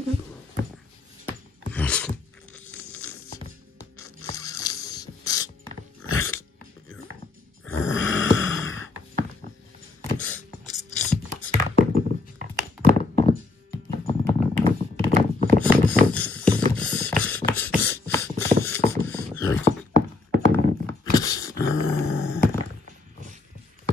Mm-hmm.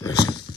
Yes.